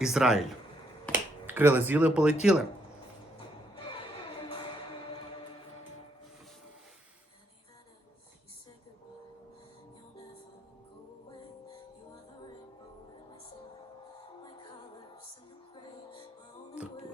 Ізраїль. Крила з'їли, полетіли.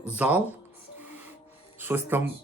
Зал щось там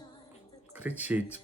кричить.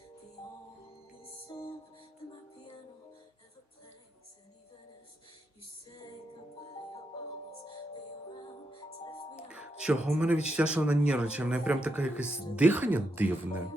Чого в мене відчуття, що вона нервничає? В неї прям таке якесь дихання дивне.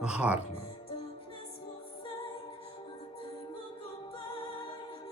Гарно.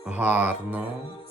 Гарно.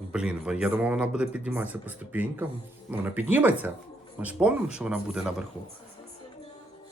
Блін, я думав, вона буде підніматися по ступінькам. Ну, вона підніметься. Ми ж пам'ятаємо, що вона буде наверху.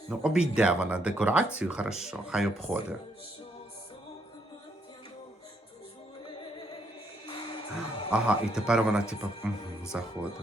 Ну, обійде вона декорацію, хорошо, хай обходить. Ага, і тепер вона, типу, заходить.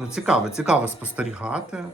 Ну, цікаво, цікаво спостерігати.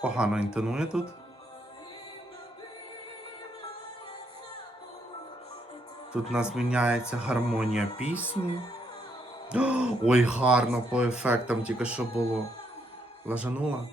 Погано інтонує тут. Тут у нас міняється гармонія пісні. Ой, гарно по ефектам тільки що було. Лажанула.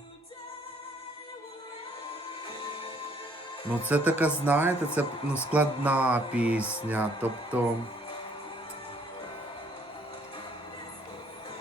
Ну, це така, знаєте, це ну, складна пісня. Тобто.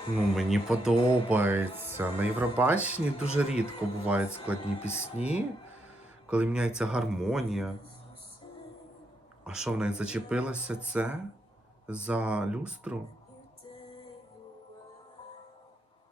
Ну, мені подобається. На Євробаченні дуже рідко бувають складні пісні, коли міняється гармонія. А що в неї зачепилося це за люстру?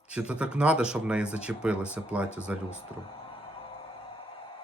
Чи то так надо, щоб в неї зачепилося плаття за люстру?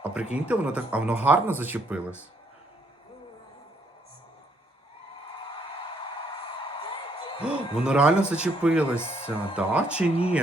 А прикиньте, воно так. А воно гарно зачепилось. Воно реально зачепилося, да чи ні?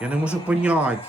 Я не можу понять.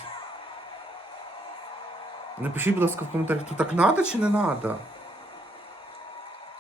Напишіть, будь ласка, в коментарях, то так надо чи не надо?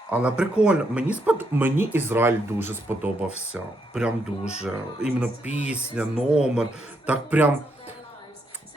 Але прикольно, мені спод... мені Ізраїль дуже сподобався. Прям дуже. Іменно пісня, номер. Так прям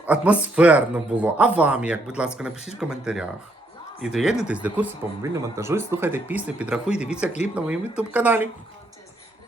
атмосферно було. А вам як, будь ласка, напишіть в коментарях. І доєднуйтесь до курсу по мобільному монтажу слухайте пісню, підрахуйте, дивіться кліп на моєму ютуб каналі.